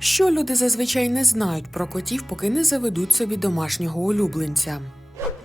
Що люди зазвичай не знають про котів, поки не заведуть собі домашнього улюбленця.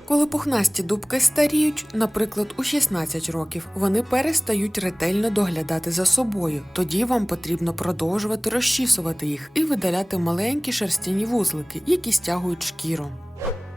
Коли пухнасті дубки старіють, наприклад, у 16 років, вони перестають ретельно доглядати за собою. Тоді вам потрібно продовжувати розчісувати їх і видаляти маленькі шерстяні вузлики, які стягують шкіру.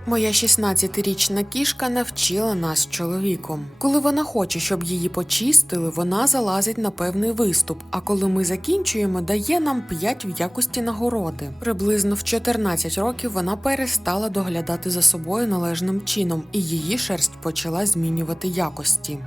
Моя 16-річна кішка навчила нас чоловіком. Коли вона хоче, щоб її почистили, вона залазить на певний виступ. А коли ми закінчуємо, дає нам 5 в якості нагороди. Приблизно в 14 років вона перестала доглядати за собою належним чином, і її шерсть почала змінювати якості.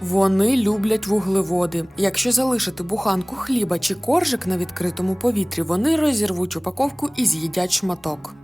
Вони люблять вуглеводи. Якщо залишити буханку хліба чи коржик на відкритому повітрі, вони розірвуть упаковку і з'їдять шматок.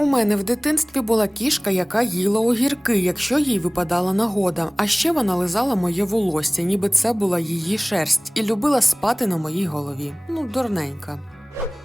У мене в дитинстві була кішка, яка їла огірки, якщо їй випадала нагода. А ще вона лизала моє волосся, ніби це була її шерсть, і любила спати на моїй голові. Ну, дурненька.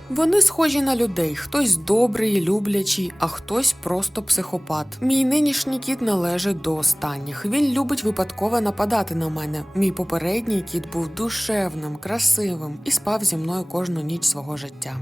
Вони схожі на людей, хтось добрий, люблячий, а хтось просто психопат. Мій нинішній кіт належить до останніх. Він любить випадково нападати на мене. Мій попередній кіт був душевним, красивим і спав зі мною кожну ніч свого життя.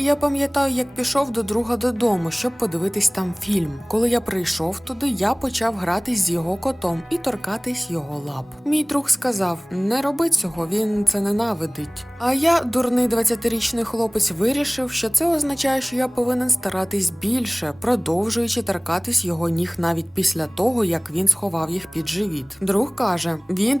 Я пам'ятаю, як пішов до друга додому, щоб подивитись там фільм. Коли я прийшов туди, я почав гратись з його котом і торкатись його лап. Мій друг сказав: не роби цього, він це ненавидить. А я, дурний 20-річний хлопець, вирішив, що це означає, що я повинен старатись більше, продовжуючи торкатись його ніг навіть після того, як він сховав їх під живіт. Друг каже: він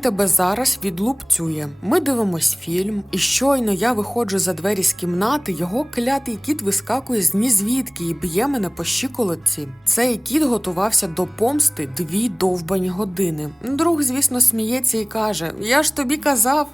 тебе зараз відлупцює. Ми дивимось фільм, і щойно я виходжу за двері з кімнати, його клятий кіт вискакує з нізвідки і б'є мене по щиколотці. Цей кіт готувався до помсти дві довбані години. Друг, звісно, сміється і каже: Я ж тобі казав.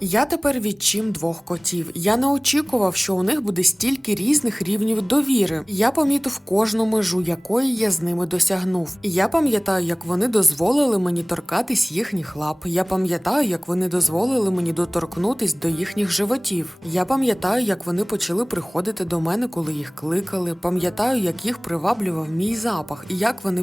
Я тепер відчим двох котів. Я не очікував, що у них буде стільки різних рівнів довіри. Я помітив кожну межу, якої я з ними досягнув. Я пам'ятаю, як вони дозволили мені торкатись їхніх лап. Я пам'ятаю, як вони дозволили мені доторкнутись до їхніх животів. Я пам'ятаю, як вони почали приходити до мене, коли їх кликали. Пам'ятаю, як їх приваблював мій запах і як вони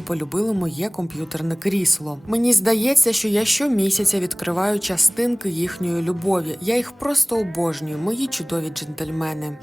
полюбили моє комп'ютерне крісло. Мені здається, що я щомісяця відкриваю частинки їхньої любові. Я їх просто обожнюю, мої чудові джентльмени.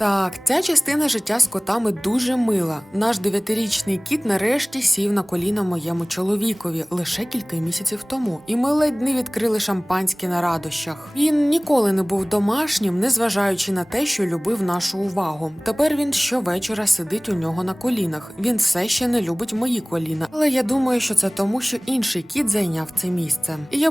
Так, ця частина життя з котами дуже мила. Наш дев'ятирічний кіт нарешті сів на коліна моєму чоловікові лише кілька місяців тому, і ми ледь не відкрили шампанське на радощах. Він ніколи не був домашнім, незважаючи на те, що любив нашу увагу. Тепер він щовечора сидить у нього на колінах. Він все ще не любить мої коліна, але я думаю, що це тому, що інший кіт зайняв це місце. І я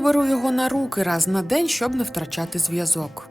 беру його на руки раз на день, щоб не втрачати зв'язок.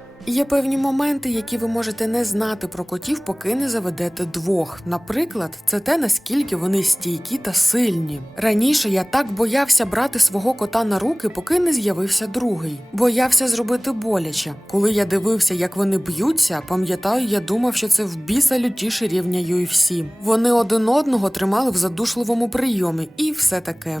Є певні моменти, які ви можете не знати про котів, поки не заведете двох. Наприклад, це те, наскільки вони стійкі та сильні. Раніше я так боявся брати свого кота на руки, поки не з'явився другий. Боявся зробити боляче. Коли я дивився, як вони б'ються, пам'ятаю, я думав, що це в біса лютіше рівня UFC. Вони один одного тримали в задушливому прийомі, і все таке.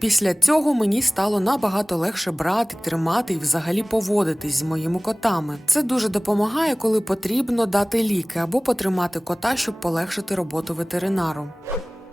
Після цього мені стало набагато легше брати, тримати і взагалі поводитись з моїми котами. Це дуже допомагає, коли потрібно дати ліки або потримати кота, щоб полегшити роботу ветеринару.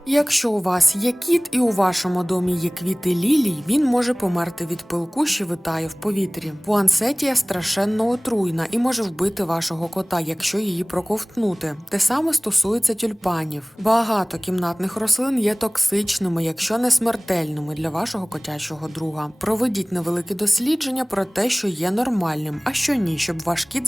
Якщо у вас є кіт і у вашому домі є квіти лілій, він може померти від пилку, що витає в повітрі. Пуансетія страшенно отруйна і може вбити вашого кота, якщо її проковтнути. Те саме стосується тюльпанів. Багато кімнатних рослин є токсичними, якщо не смертельними для вашого котячого друга. Проведіть невелике дослідження про те, що є нормальним, а що ні, щоб ваш кіт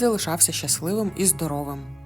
залишався щасливим і здоровим.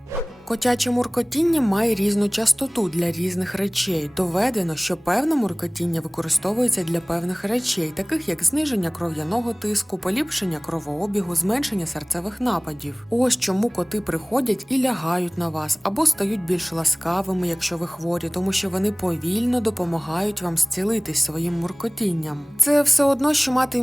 Котяче муркотіння має різну частоту для різних речей. Доведено, що певне муркотіння використовується для певних речей, таких як зниження кров'яного тиску, поліпшення кровообігу, зменшення серцевих нападів. Ось чому коти приходять і лягають на вас або стають більш ласкавими, якщо ви хворі, тому що вони повільно допомагають вам зцілитись своїм муркотінням. Це все одно, що мати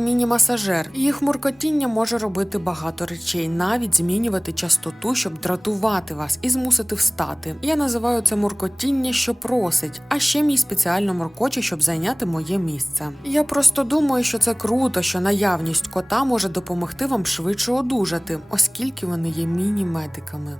міні-масажер. Їх муркотіння може робити багато речей, навіть змінювати частоту, щоб дратувати вас і змусити встати. Я називаю це муркотіння, що просить, а ще мій спеціально муркоче, щоб зайняти моє місце. Я просто думаю, що це круто, що наявність кота може допомогти вам швидше одужати, оскільки вони є міні-медиками.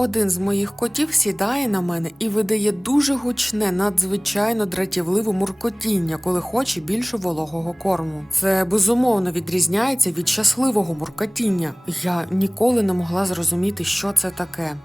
Один з моїх котів сідає на мене і видає дуже гучне, надзвичайно дратівливе муркотіння, коли хоче більше вологого корму. Це безумовно відрізняється від щасливого муркотіння. Я ніколи не могла зрозуміти, що це таке.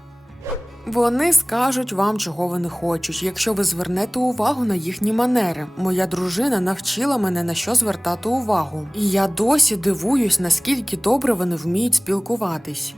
Вони скажуть вам, чого вони хочуть, якщо ви звернете увагу на їхні манери. Моя дружина навчила мене на що звертати увагу, і я досі дивуюсь, наскільки добре вони вміють спілкуватись.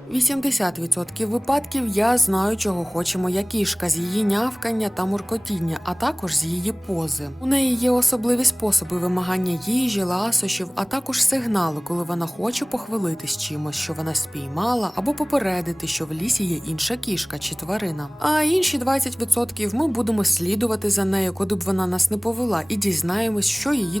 80% випадків я знаю, чого хоче моя кішка з її нявкання та муркотіння, а також з її пози. У неї є особливі способи вимагання їжі, ласощів, а також сигнали, коли вона хоче похвалитись чимось, що вона спіймала, або попередити, що в лісі є інша кішка чи тварина. А інші 20% ми будемо слідувати за нею, куди б вона нас не повела, і дізнаємось, що її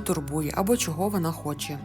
турбує або чого вона хоче.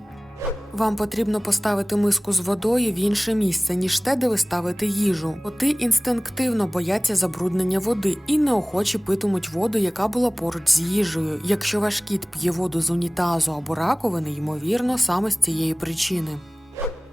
Вам потрібно поставити миску з водою в інше місце, ніж те, де ви ставите їжу. Коти інстинктивно бояться забруднення води і неохоче питимуть воду, яка була поруч з їжею. Якщо ваш кіт п'є воду з унітазу або раковини, ймовірно, саме з цієї причини.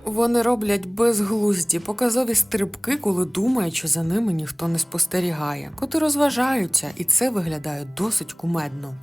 Вони роблять безглузді показові стрибки, коли думають, що за ними ніхто не спостерігає. Коти розважаються, і це виглядає досить кумедно.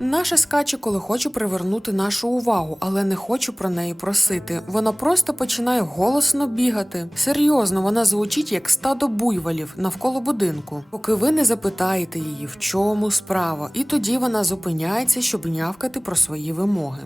Наша скаче, коли хочу привернути нашу увагу, але не хочу про неї просити. Вона просто починає голосно бігати. Серйозно, вона звучить як стадо буйволів навколо будинку, поки ви не запитаєте її, в чому справа, і тоді вона зупиняється, щоб нявкати про свої вимоги.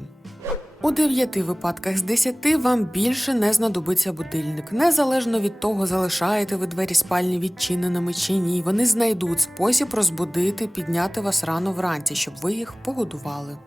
У 9 випадках з 10 вам більше не знадобиться будильник. Незалежно від того, залишаєте ви двері спальні відчиненими чи ні, вони знайдуть спосіб розбудити, підняти вас рано вранці, щоб ви їх погодували.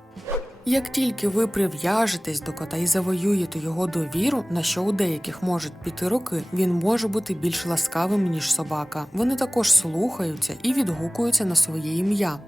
Як тільки ви прив'яжетесь до кота і завоюєте його довіру, на що у деяких можуть піти роки, він може бути більш ласкавим, ніж собака. Вони також слухаються і відгукуються на своє ім'я.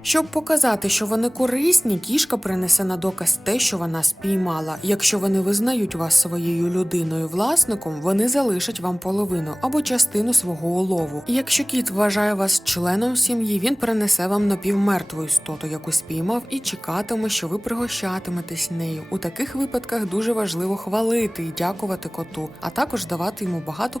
Щоб показати, що вони корисні, кішка принесе на доказ те, що вона спіймала. Якщо вони визнають вас своєю людиною власником, вони залишать вам половину або частину свого улову. Якщо кіт вважає вас членом сім'ї, він принесе вам напівмертву істоту, яку спіймав, і чекатиме, що ви пригощатиметесь нею. У таких випадках дуже важливо хвалити і дякувати коту, а також давати йому багато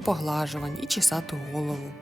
поглажувань і чесати голову.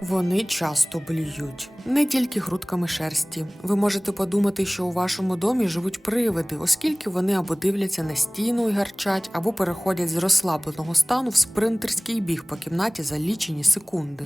Вони часто блюють, не тільки грудками шерсті. Ви можете подумати, що у вашому домі живуть привиди, оскільки вони або дивляться на стіну і гарчать, або переходять з розслабленого стану в спринтерський біг по кімнаті за лічені секунди.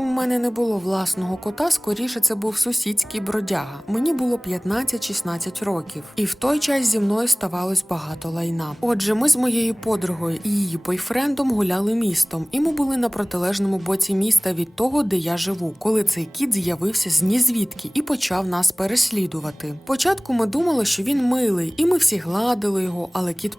У мене не було власного кота, скоріше це був сусідський бродяга. Мені було 15-16 років, і в той час зі мною ставалось багато лайна. Отже, ми з моєю подругою і її бойфрендом гуляли містом, і ми були на протилежному боці міста від того, де я живу, коли цей кіт з'явився з нізвідки і почав нас переслідувати. Спочатку ми думали, що він милий, і ми всі гладили його, але кіт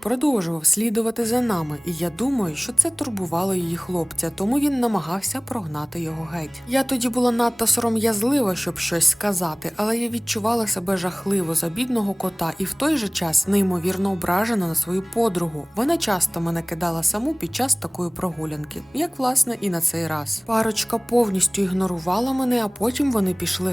продовжував слідувати за нами. І я думаю, що це турбувало її хлопця, тому він намагався прогнати його геть. Я тоді була надто сором'язлива, щоб щось сказати, але я відчувала себе жахливо за бідного кота і в той же час неймовірно ображена на свою подругу. Вона часто мене кидала саму під час такої прогулянки, як власне і на цей раз. Парочка повністю ігнорувала мене, а потім вони пішли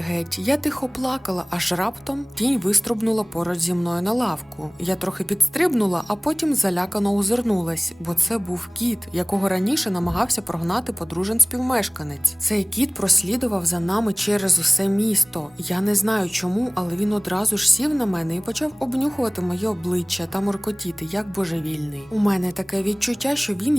геть. Я тихо плакала, аж раптом тінь вистрибнула поруч зі мною на лавку. Я трохи підстрибнула, а потім залякано озирнулась, бо це був кіт, якого раніше намагався прогнати подружен співмешканець. Цей кіт прослідував за нами через усе місто. Я не знаю чому, але він одразу ж сів на мене і почав обнюхувати моє обличчя та моркотіти, як божевільний. У мене таке відчуття, що він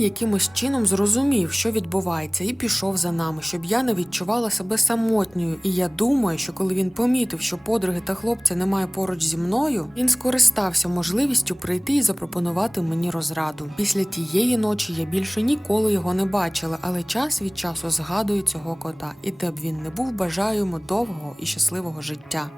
якимось чином зрозумів, що відбувається, і пішов за нами, щоб я не відчувала себе самотньою. І я думаю, що коли він помітив, що подруги та хлопця немає поруч зі мною, він скористався можливістю прийти і запропонувати мені розраду. Після тієї ночі я більше ніколи його не бачила, але час від часу згадую цього кота, і де б він не був, бажаю йому довгого і щасливого життя.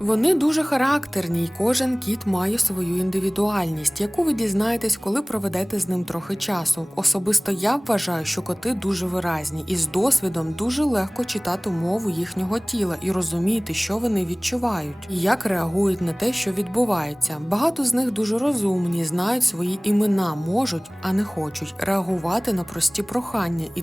Вони дуже характерні, і кожен кіт має свою індивідуальність, яку ви дізнаєтесь, коли проведете з ним трохи часу. Особисто я вважаю, що коти дуже виразні, і з досвідом дуже легко читати мову їхнього тіла і розуміти, що вони відчувають, і як реагують на те, що відбувається. Багато з них дуже розумні, знають свої імена, можуть, а не хочуть реагувати на прості прохання і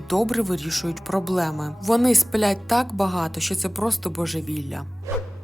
добре вирішують проблеми. Вони сплять так багато, що це просто божевілля.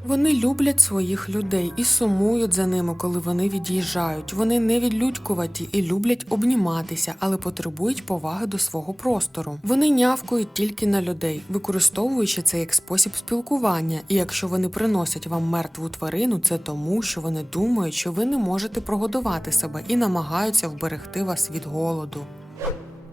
Вони люблять своїх людей і сумують за ними, коли вони від'їжджають. Вони не відлюдькуваті і люблять обніматися, але потребують поваги до свого простору. Вони нявкають тільки на людей, використовуючи це як спосіб спілкування. І якщо вони приносять вам мертву тварину, це тому, що вони думають, що ви не можете прогодувати себе і намагаються вберегти вас від голоду.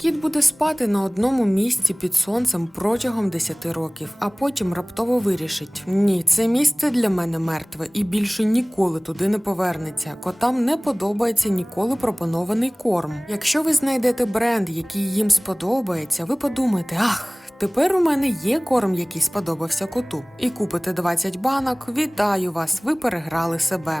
Кіт буде спати на одному місці під сонцем протягом 10 років, а потім раптово вирішить: ні, це місце для мене мертве і більше ніколи туди не повернеться. Котам не подобається ніколи пропонований корм. Якщо ви знайдете бренд, який їм сподобається, ви подумаєте, ах. Тепер у мене є корм, який сподобався коту, і купите 20 банок. Вітаю вас! Ви переграли себе.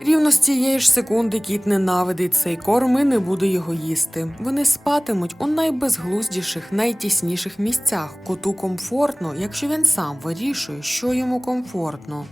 Рівно з цієї ж секунди кіт ненавидить цей корм і не буде його їсти. Вони спатимуть у найбезглуздіших, найтісніших місцях. Коту комфортно, якщо він сам вирішує, що йому комфортно.